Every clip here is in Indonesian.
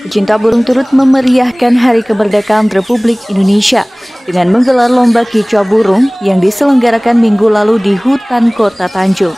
pecinta burung turut memeriahkan Hari Kemerdekaan Republik Indonesia dengan menggelar lomba kicau burung yang diselenggarakan minggu lalu di hutan kota Tanjung.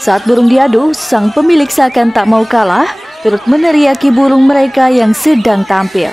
Saat burung diadu, sang pemilik seakan tak mau kalah, turut meneriaki burung mereka yang sedang tampil.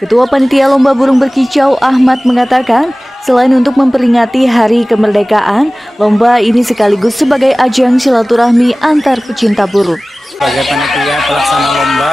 Ketua Panitia Lomba Burung Berkicau Ahmad mengatakan, selain untuk memperingati Hari Kemerdekaan, lomba ini sekaligus sebagai ajang silaturahmi antar pecinta burung. Sebagai panitia pelaksana lomba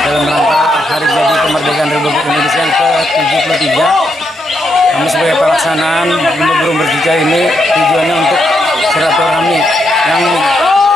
dalam rangka Hari Jadi Kemerdekaan Republik Indonesia yang ke-73, kami sebagai pelaksanaan lomba burung berkicau ini tujuannya untuk silaturahmi yang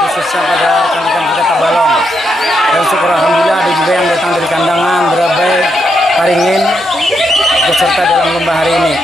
khususnya pada rekan-rekan kita Tabalong. Dan syukur Alhamdulillah ada juga yang datang dari kandangan, berabai, Paringin beserta dalam lomba hari ini.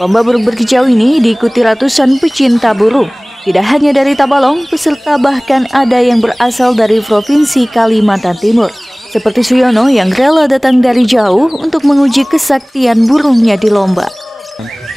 Lomba burung berkicau ini diikuti ratusan pecinta burung. Tidak hanya dari Tabalong, peserta bahkan ada yang berasal dari Provinsi Kalimantan Timur. Seperti Suyono yang rela datang dari jauh untuk menguji kesaktian burungnya di lomba.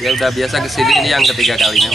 Ya udah biasa ke sini ini yang ketiga kalinya.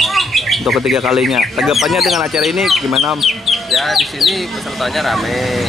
Untuk ketiga kalinya. Tanggapannya dengan acara ini gimana? Om? Ya di sini pesertanya rame.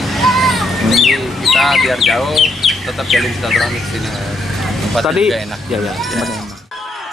Jadi kita biar jauh tetap jalin silaturahmi ke sini. Tempatnya Tadi juga enak. ya ya. tempatnya enak.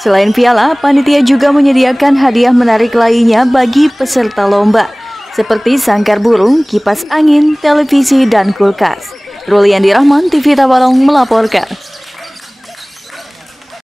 Selain piala, panitia juga menyediakan hadiah menarik lainnya bagi peserta lomba, seperti sangkar burung, kipas angin, televisi, dan kulkas. Ruliandi Rahman, TV Tabalong melaporkan.